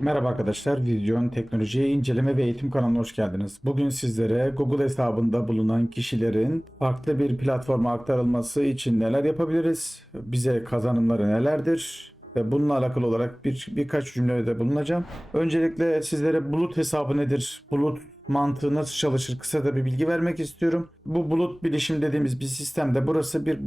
Merhaba arkadaşlar, Vizyon Teknoloji İnceleme ve Eğitim kanalına hoş geldiniz. Bugün sizlere Google hesabında bulunan kişilerin farklı bir platforma aktarılması için neler yapabiliriz, bize kazanımları nelerdir ve bununla alakalı olarak bir birkaç cümlede bulunacağım. Öncelikle sizlere bulut hesabı nedir, bulut mantığı nasıl çalışır kısa da bir bilgi vermek istiyorum. Bu bulut bilişim dediğimiz bir sistemde burası bir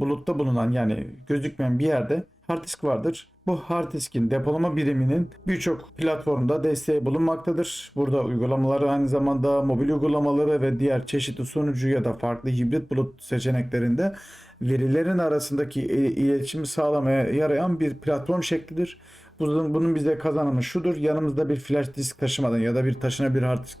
bulutta bulunan yani gözükmeyen bir yerde hard disk vardır. Bu hard diskin depolama biriminin birçok platformda desteği bulunmaktadır. Burada uygulamaları aynı zamanda mobil uygulamaları ve diğer çeşitli sunucu ya da farklı hibrit bulut seçeneklerinde verilerin arasındaki il- iletişimi sağlamaya yarayan bir platform şeklidir. Bunun, bunun bize kazanımı şudur. Yanımızda bir flash disk taşımadan ya da bir taşına bir hard disk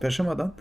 taşımadan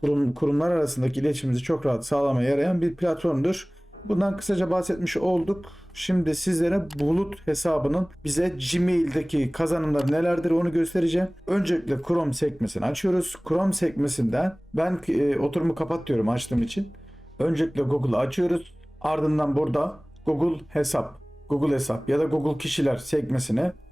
kurum, kurumlar arasındaki iletişimimizi çok rahat sağlamaya yarayan bir platformdur. Bundan kısaca bahsetmiş olduk. Şimdi sizlere bulut hesabının bize Gmail'deki kazanımları nelerdir onu göstereceğim. Öncelikle Chrome sekmesini açıyoruz. Chrome sekmesinden ben e, oturumu kapat diyorum açtığım için. Öncelikle Google'ı açıyoruz. Ardından burada Google hesap, Google hesap ya da Google kişiler sekmesine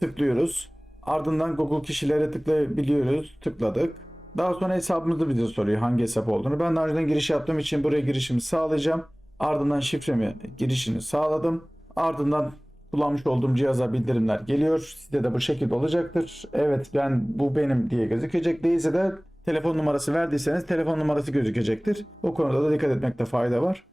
tıklıyoruz. Ardından Google kişilere tıklayabiliyoruz. Tıkladık. Daha sonra hesabımızı bize soruyor hangi hesap olduğunu. Ben daha önceden giriş yaptığım için buraya girişimi sağlayacağım. Ardından şifremi girişini sağladım. Ardından kullanmış olduğum cihaza bildirimler geliyor. Sizde de bu şekilde olacaktır. Evet ben bu benim diye gözükecek. Değilse de telefon numarası verdiyseniz telefon numarası gözükecektir. O konuda da dikkat etmekte fayda var.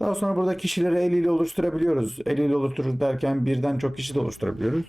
Daha sonra burada kişileri eliyle oluşturabiliyoruz. Eliyle oluşturur derken birden çok kişi de oluşturabiliyoruz.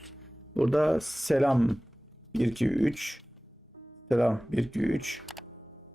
Burada selam 1 2 3 selam 1 2 3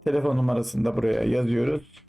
telefon numarasını da buraya yazıyoruz.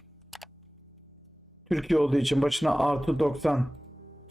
Türkiye olduğu için başına artı 90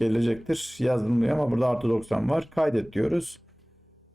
gelecektir. Yazılmıyor ama burada artı 90 var. Kaydet diyoruz.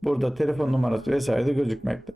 Burada telefon numarası vesaire de gözükmekte.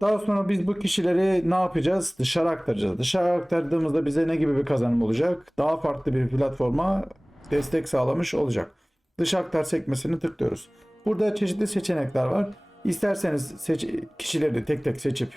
Daha sonra biz bu kişileri ne yapacağız? Dışarı aktaracağız. Dışarı aktardığımızda bize ne gibi bir kazanım olacak? Daha farklı bir platforma destek sağlamış olacak. Dış aktar sekmesini tıklıyoruz. Burada çeşitli seçenekler var. İsterseniz seç kişileri tek tek seçip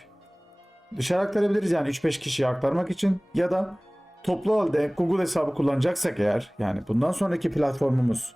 dışarı aktarabiliriz yani 3-5 kişiye aktarmak için ya da toplu halde Google hesabı kullanacaksak eğer yani bundan sonraki platformumuz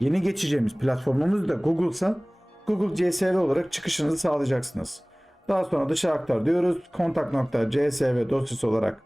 yeni geçeceğimiz platformumuz da Google'sa Google CSV olarak çıkışınızı sağlayacaksınız. Daha sonra dışa aktar diyoruz. Kontak.csv dosyası olarak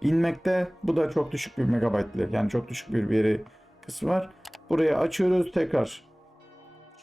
inmekte. Bu da çok düşük bir megabayt bile. Yani çok düşük bir veri kısmı var. Buraya açıyoruz tekrar.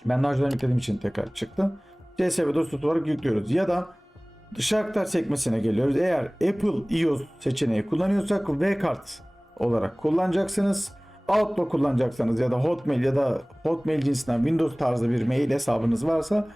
Ben daha önceden yüklediğim için tekrar çıktı. CSV dosyası olarak yüklüyoruz. Ya da dışa aktar sekmesine geliyoruz. Eğer Apple iOS seçeneği kullanıyorsak vCard olarak kullanacaksınız. Outlook kullanacaksanız ya da Hotmail ya da Hotmail cinsinden Windows tarzı bir mail hesabınız varsa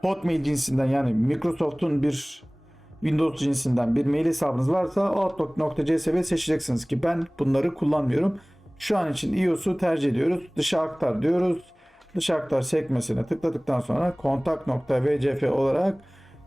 Hotmail cinsinden yani Microsoft'un bir Windows cinsinden bir mail hesabınız varsa Outlook.csv seçeceksiniz ki ben bunları kullanmıyorum. Şu an için iOS'u tercih ediyoruz. Dışa aktar diyoruz. Dışa aktar sekmesine tıkladıktan sonra kontak.vcf olarak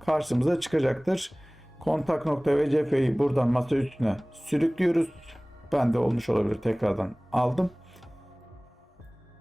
karşımıza çıkacaktır. Kontak.vcf'yi buradan masa üstüne sürüklüyoruz. Ben de olmuş olabilir tekrardan aldım.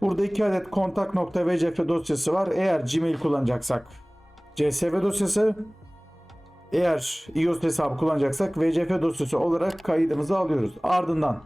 Burada iki adet kontak.vcf dosyası var. Eğer Gmail kullanacaksak CSV dosyası, eğer iOS hesabı kullanacaksak VCF dosyası olarak kaydımızı alıyoruz. Ardından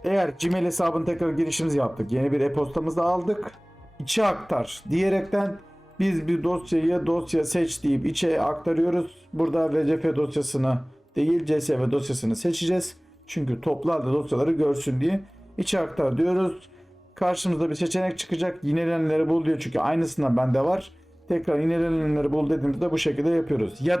eğer Gmail hesabını tekrar girişimizi yaptık. Yeni bir e-postamızı aldık. İçe aktar diyerekten biz bir dosyayı dosya seç deyip içe aktarıyoruz. Burada VCF dosyasını değil CSV dosyasını seçeceğiz. Çünkü toplu halde dosyaları görsün diye içe aktar diyoruz. Karşımızda bir seçenek çıkacak. Yinelenenleri bul diyor çünkü aynısından bende var. Tekrar yinelenenleri bul dediğimizde bu şekilde yapıyoruz. Ya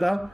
da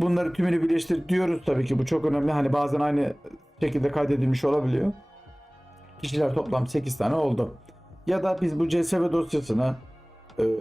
bunları tümünü birleştir diyoruz tabii ki bu çok önemli. Hani bazen aynı şekilde kaydedilmiş olabiliyor. Kişiler toplam 8 tane oldu. Ya da biz bu CSV dosyasını e,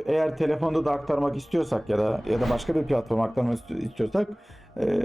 eğer telefonda da aktarmak istiyorsak ya da ya da başka bir platforma aktarmak isti- istiyorsak e,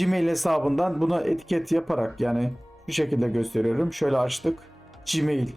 Gmail hesabından buna etiket yaparak yani şu şekilde gösteriyorum. Şöyle açtık. Gmail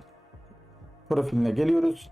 profiline geliyoruz.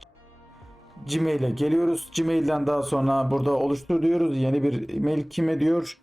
Gmail'e geliyoruz. Gmail'den daha sonra burada oluştur diyoruz. Yeni bir mail kime diyor.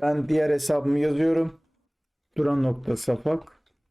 Ben diğer hesabımı yazıyorum. Duran.safak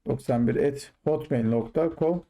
91 et hotmail.com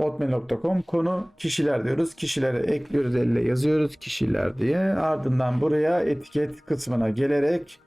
hotmail.com konu kişiler diyoruz. Kişilere ekliyoruz elle yazıyoruz kişiler diye. Ardından buraya etiket kısmına gelerek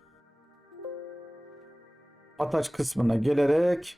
ataç kısmına gelerek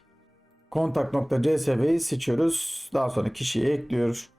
kontak.csv'yi seçiyoruz. Daha sonra kişiyi ekliyor.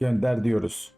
Gönder diyoruz.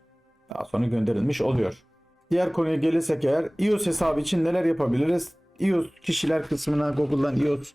daha sonra gönderilmiş oluyor. Diğer konuya gelirsek eğer iOS hesabı için neler yapabiliriz? iOS kişiler kısmına Google'dan iOS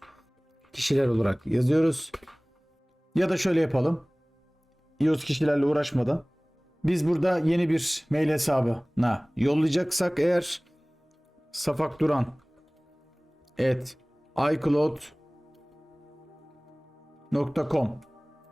kişiler olarak yazıyoruz. Ya da şöyle yapalım. iOS kişilerle uğraşmadan biz burada yeni bir mail hesabına yollayacaksak eğer Safak Duran et iCloud.com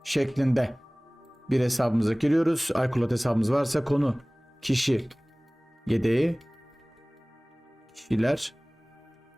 şeklinde bir hesabımıza giriyoruz. iCloud hesabımız varsa konu kişi yedeği kişiler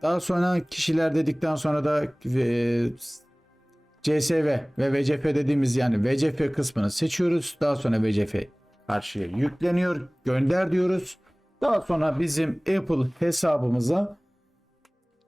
daha sonra kişiler dedikten sonra da e, CSV ve VCF dediğimiz yani VCF kısmını seçiyoruz. Daha sonra VCF karşıya yükleniyor. Gönder diyoruz. Daha sonra bizim Apple hesabımıza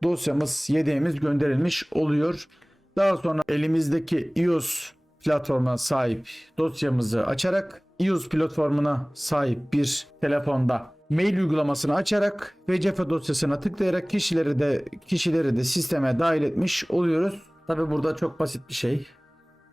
dosyamız, yedeğimiz gönderilmiş oluyor. Daha sonra elimizdeki iOS platformuna sahip dosyamızı açarak iOS platformuna sahip bir telefonda mail uygulamasını açarak VCF dosyasına tıklayarak kişileri de kişileri de sisteme dahil etmiş oluyoruz. Tabi burada çok basit bir şey.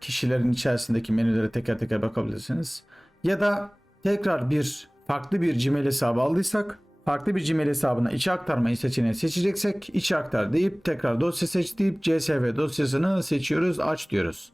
Kişilerin içerisindeki menülere teker teker bakabilirsiniz. Ya da tekrar bir farklı bir Gmail hesabı aldıysak farklı bir Gmail hesabına içe aktarmayı seçeneği seçeceksek içe aktar deyip tekrar dosya seç deyip CSV dosyasını seçiyoruz aç diyoruz.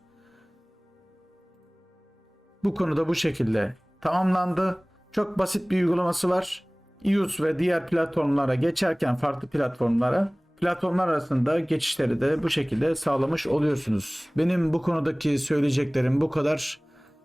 Bu konuda bu şekilde tamamlandı. Çok basit bir uygulaması var. iOS ve diğer platformlara geçerken farklı platformlara platformlar arasında geçişleri de bu şekilde sağlamış oluyorsunuz. Benim bu konudaki söyleyeceklerim bu kadar.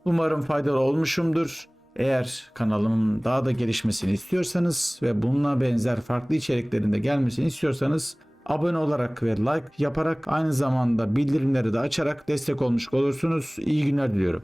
Umarım faydalı olmuşumdur. Eğer kanalımın daha da gelişmesini istiyorsanız ve bununla benzer farklı içeriklerin de gelmesini istiyorsanız abone olarak ve like yaparak aynı zamanda bildirimleri de açarak destek olmuş olursunuz. İyi günler diliyorum.